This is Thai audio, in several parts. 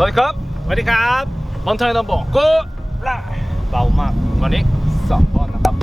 สวัสดีครับ สวัสดีครับบอลไทยนำบอกก็ล่ะเบามาก วันนี้สองบอลนะครับ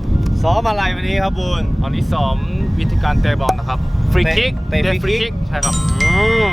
ซ้อมอะไรวันนี้ครับบุญวันนี้ซ้อมวิธีการเตะบอลนะครับ ฟรีคิกเตะเตะ free kick ใช่ครับอืม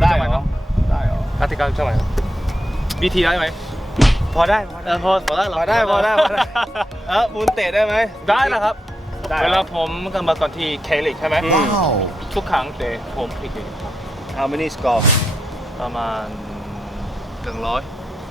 ได้เหรใช่ไหมครัอบได้เหรอกติกาใช่ไหมครับวิธีได้ไหมพอได้พอเอได้อพอพอได้เหรพอได้พอได้พอได้เออบุญเตะได้ไหมได้นะครับได้เวลาผมกันมาก่อนที่เคลิกใช่ไหมอืมทุกครั้งเตะผมฟรีคิกครับ How many score ประมาณ หนึ่งร้อย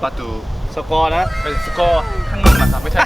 ประตูสกอร์นะ เป็นสกอร์ข้างนอกนะครับไม่ใช่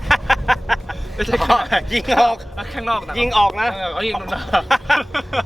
ไม่ใช่ข้างในยิงออก ข้างนอกนะครับยิงออกนะเเอายิงออกนะ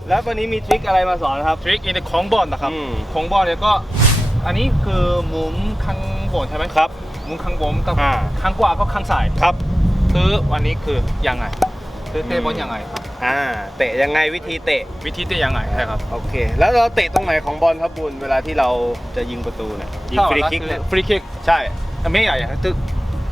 แล้ววันนี้มีทริคอะไรมาสอนครับ ทริคอินของบอลนะครับ อืม ของบอลเนี่ยก็ อันนี้คือหมุนข้างบนใช่ไหมครับหมุนข้างบนกับอ่า ข้างขวาก็ข้างซ้ายครับ คือวันนี้คือยังไง คือเตะบอลยังไงครับ อ่า เตะยังไงวิธีเตะ วิธีเตะยังไงใช่ครับโอเค แล้วเราเตะตรงไหนของบอลครับบุญเวลาที่เราจะยิงประตูเนี่ยยิงฟรีคิกเนี่ยฟรีคิกใช่ไม่ใหญ่ครับตึก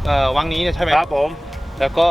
เอ่อวังนี้เนี่ยใช่ไหมครับผม แล้วก็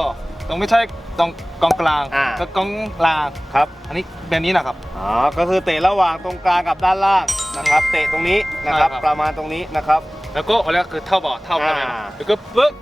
ต้องไม่ใช่ตรงกองกลางอ่า ก็กองกลางครับ อันนี้แบบนี้นะครับ อ๋อ ก็คือเตะระหว่างตรงกลางกับด้านล่างนะครับ เตะตรงนี้นะครับ ใช่ครับ ประมาณตรงนี้นะครับ แล้วก็อะไรคือเท่าบอลเท่ากันเลยอ่า แล้วก็ปึ๊บ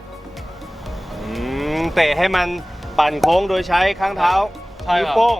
อืม เตะให้มัน ปั่นโค้งโดยใช้ข้างเท้าใช่นิ้วครับโป้ง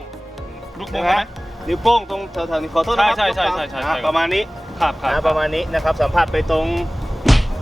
ลูกโป่งใช่ไหมนิ้วโป้งตรงแถวๆนี้ขอโทษนะครับใช่ใช่ใช่ใช่อ่าใช่ประมาณนี้ครับครับ นะประมาณนี้นะครับสัมผัสไปตรง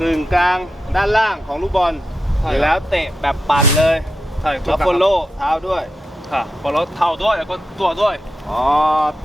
กึ่งกลางด้านล่างของลูกบอลใช่เสร็จแล้วเตะแบบปั่นเลยใช่ถูกแล้วครับโฟลโล่เท้าด้วยค่ะพอเราเท้าด้วยแล้วก็ตัวด้วย อ๋อ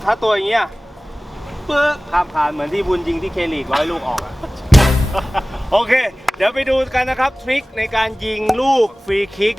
ถ้าตัวอย่างเงี้ยปึ๊บข้ามผ่านเหมือนที่บุญยิงที่เคลีกร้อยลูกออกอะ โอเค เดี๋ยวไปดูกันนะครับทริคในการยิงลูกฟรีคิก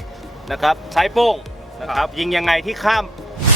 นะครับใช้โป้งนะครับยิงยังไงที่ข้าม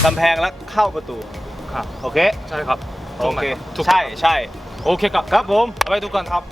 กำแพงแล้วเข้าประตูครับ โอเคใช่ครับโอเคถูกไหมใช่ใช่โอเคครับครับผมเอาไปดูกันครับ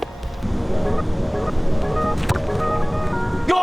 โย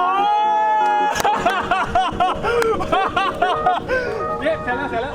เย้เสร็จแล้วเสร็จแล้ว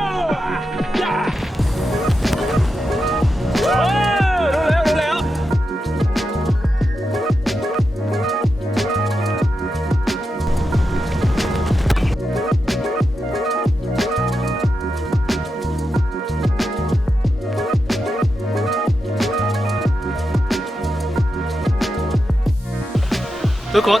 ทุกคน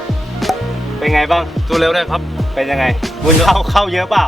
เป็นไงบ้าง ดูเร็วได้ครับ เป็นยังไงบุญเข้าเข้าเยอะเปล่า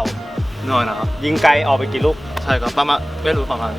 น้อยนะครับ ยิงไกลออกไปกี่ลูก ใช่ครับประมาณไม่รู้ประมาณ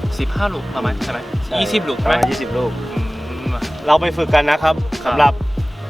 15 ลูกประมาณใช่ไหม20ลูกปใช่ระไหมมาณ20 ลูก อืม เราไปฝึกกันนะครับครับ สำหรับ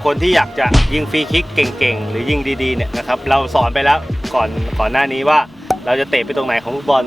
คนที่อยากจะยิงฟรีคิกเก่งๆ หรือยิงดีๆเนี่ยนะครับเราสอนไปแล้วก่อนก่อนหน้านี้ว่าเราจะเตะไปตรงไหนของลูกบอล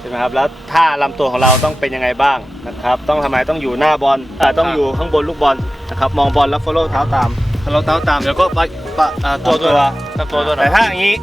ใช่ครับใช่ไหมครับแล้วท่าลำตัวของเราต้องเป็นยังไงบ้างนะครับ ต้องทำไมต้องอยู่หน้าบอลเอ่อต้องครับอยู่ข้างบนลูกบอลนะครับมองบอลแล้ว follow เท้าตาม เราเท้าตามแล้วก็ไปปะอ่าตัวด้วยตัวนะตัวด้วยนะแต่ถ้าอย่างนี้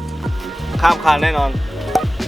ข้ามคานแน่นอน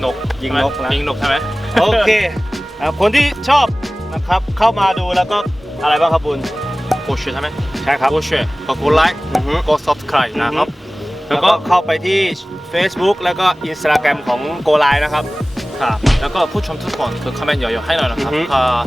นกยิงนกนะ ยิงนกใช่ไหมโอเคนะครับคนที่ชอบนะครับเข้ามาดูแล้วก็อะไรบ้างครับบุญกดแชร์ใช่ไหมใช่ครับกดแชร์ก็กดไลค์อือฮึ กด subscribe นะครับ แล้แล้ววก็ก็เข้าไปที่ Facebook แล้วก็ Instagram ของโกไลนะครับ ค่ะแล้วก็ผู้ชมทุกคนคือคอมเมนต์เยอะๆให้หน่อยนะครับอือฮึ อ่า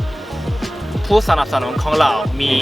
ผู้สนับสนุนของเรา มี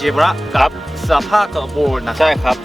จิบระกับเสื้อผ้ากับบูนนะครับใช่ครับ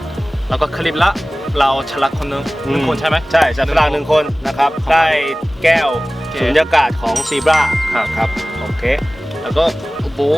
แล้วก็คลิปละเราฉลากคนหนึงหนึ่งคนใช่ไหม ใช่จับฉลากหนึ่งคนนะครับครับได้แก้วโอเคสุญญากาศของซีบราครับครับโอเคแล้วก็บู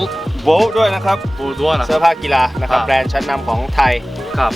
โบทด้วยนะครับ บูด้วยนะคเสื้รัอบ ผ้ากีฬานะครับ ครับ แบรนด์ชั้นนำของไทย ครับ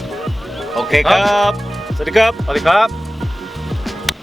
โอเคครับ สวัสดีครับ สวัสดีครับ